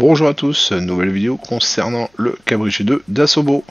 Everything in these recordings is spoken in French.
Bonjour à tous, nouvelle vidéo concernant le Cabrichet 2 d'Asobo.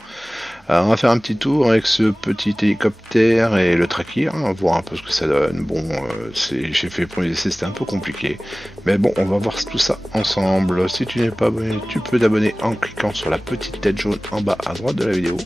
Alors on va faire un petit tour avec ce petit hélicoptère et le traquer, hein, voir un peu ce que ça donne. Bon, euh, j'ai fait le premier essai, c'était un peu compliqué. Mais bon, on va voir tout ça ensemble. Si tu n'es pas abonné, tu peux t'abonner en cliquant sur la petite tête jaune en bas à droite de la vidéo.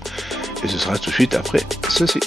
Et ce sera tout de suite après ceci.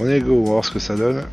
On est go, on va voir ce que ça donne.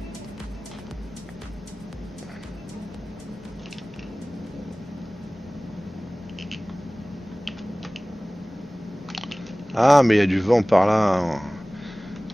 Ah, mais il y a du vent par là.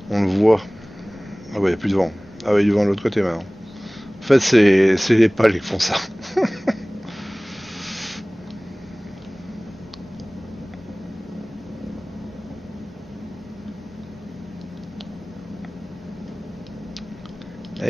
On le voit. Ah ouais, il n'y a plus de vent. Ah ouais, il y a du vent de l'autre côté maintenant. En fait, c'est les pales qui font ça.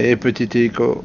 Et petit écho.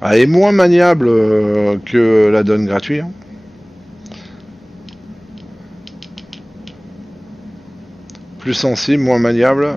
Elle est moins maniable euh, que la donne gratuite. hein. Plus sensible, moins maniable.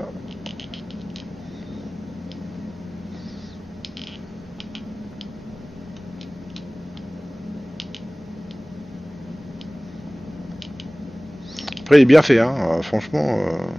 Après, il est bien fait, hein. euh, franchement. euh,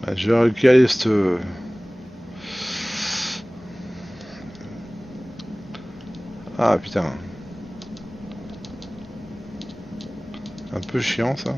bah, je vais recaler cette. Ah putain. Un peu chiant ça.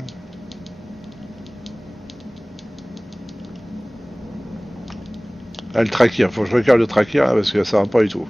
Ah le tracker, faut que je recale le tracker là, parce que ça va pas du tout.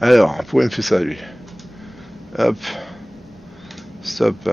Alors, on pourrait me faire ça lui? Hop. Stop.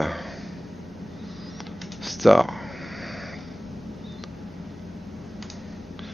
Star.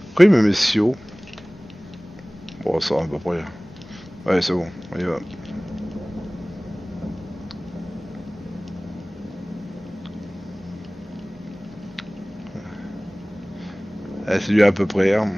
Pourquoi il me Bon, ça va à peu près. Ouais, c'est bon, on y va. Ah, c'est lui à peu près. hein.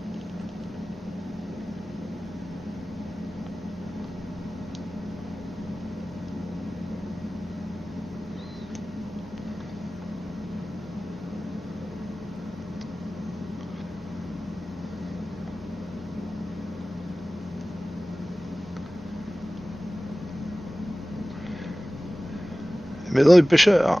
Maison du pêcheur.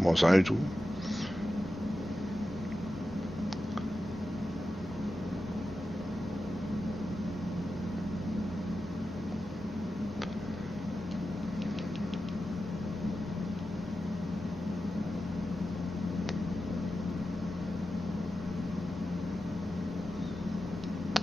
Bon, c'est rien du tout.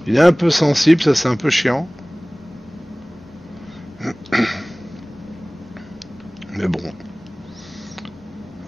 Il est un peu sensible, ça c'est un peu chiant. Mais bon.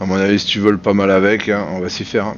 À mon avis, si tu voles pas mal avec, hein, on va s'y faire. hein.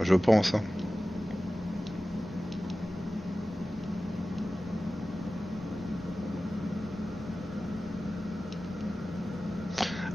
Je pense. hein.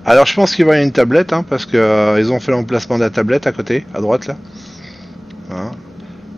Alors je pense qu'il va y avoir une tablette, parce que euh, ils ont fait l'emplacement de la tablette à côté, à droite là.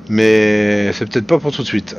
Mais c'est peut-être pas pour tout de suite.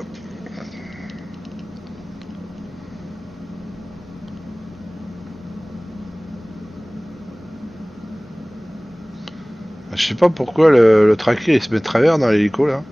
Ah, je sais pas pourquoi le, le il se met travers dans l'hélico là.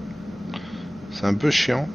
C'est un peu chiant.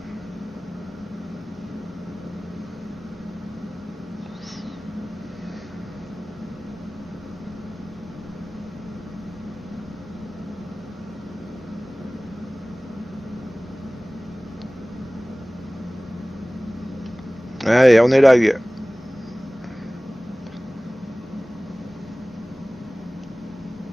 Allez, on est lag.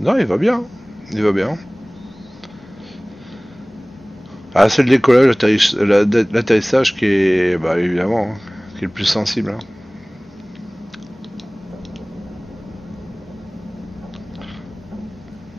Non, il va bien. Il va bien. Ah, c'est le décollage, l'atterriss- la- l'atterrissage qui est, bah évidemment, hein, qui est le plus sensible. hein.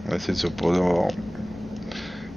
En avant.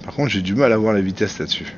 Par contre, j'ai du mal à voir la vitesse là-dessus.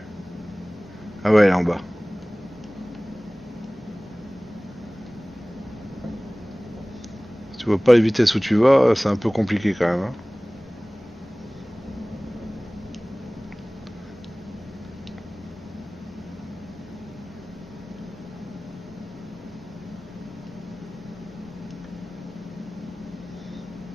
Ah ouais, est en bas. Tu vois pas les vitesses où tu vas, c'est un peu compliqué quand même. hein.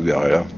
On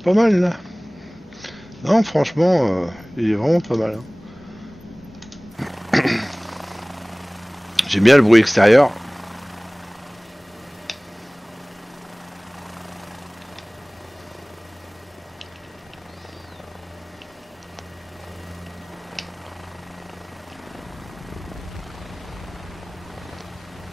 pas mal là. Non, franchement, euh, il est vraiment pas mal. hein. J'aime bien le bruit extérieur.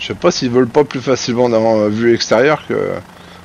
Je sais pas s'ils volent pas plus facilement la vue extérieure que.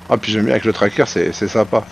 Ah, puis j'aime bien avec le tracker, c'est c'est sympa.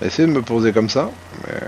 Essayez de me poser comme ça, mais.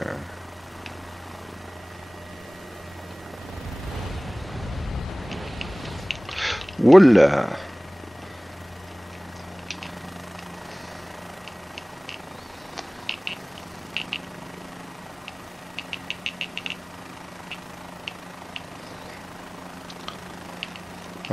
Oula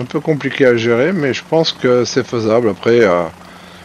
Un peu compliqué à gérer, mais je pense que c'est faisable. Après, euh,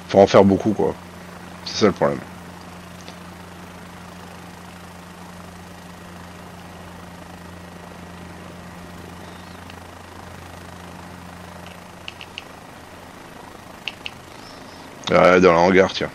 faut en faire beaucoup, quoi. C'est ça le problème. Dans le hangar, tiens.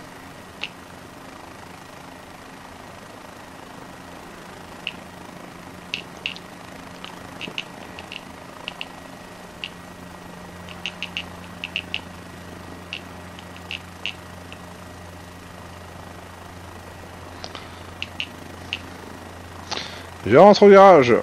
Je rentre au garage.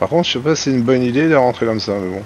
Par contre, je sais pas si c'est une bonne idée de rentrer comme ça, mais bon.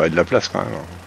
Ouais, de la place quand même. hein.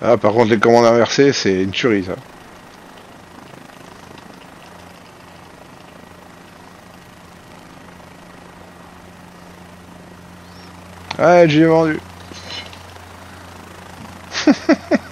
Ah, par contre, les commandes inversées, c'est une tuerie, ça. Ouais, j'ai vendu.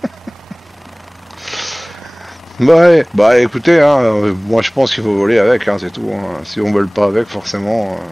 ouais, bah écoutez, hein, euh, moi je pense qu'il faut voler avec, hein, c'est tout. Hein. Si on vole pas avec, forcément. euh,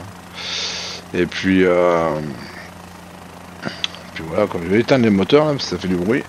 Et puis, euh... puis voilà, comme je vais éteindre les moteurs, parce que ça fait du bruit.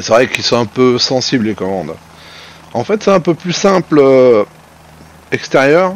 C'est vrai qu'ils sont un peu sensibles les commandes. En fait, c'est un peu plus simple euh, extérieur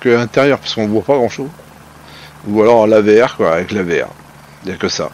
que intérieur, parce qu'on voit pas grand chose. Ou alors la VR, quoi, avec la VR. Il n'y a que ça.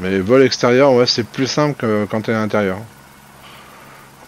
Mais vol extérieur, ouais, c'est plus simple que quand t'es à l'intérieur.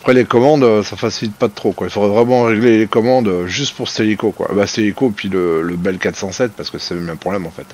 Après, les commandes, euh, ça facilite pas trop, quoi. Il faudrait vraiment régler les commandes euh, juste pour cet hélico, quoi. Bah, cet hélico, puis le, le Bell 407, parce que c'est le même problème, en fait.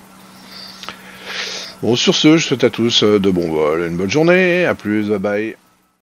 Bon, sur ce, je souhaite à tous euh, de bons vols, une bonne journée, à plus, bye bye.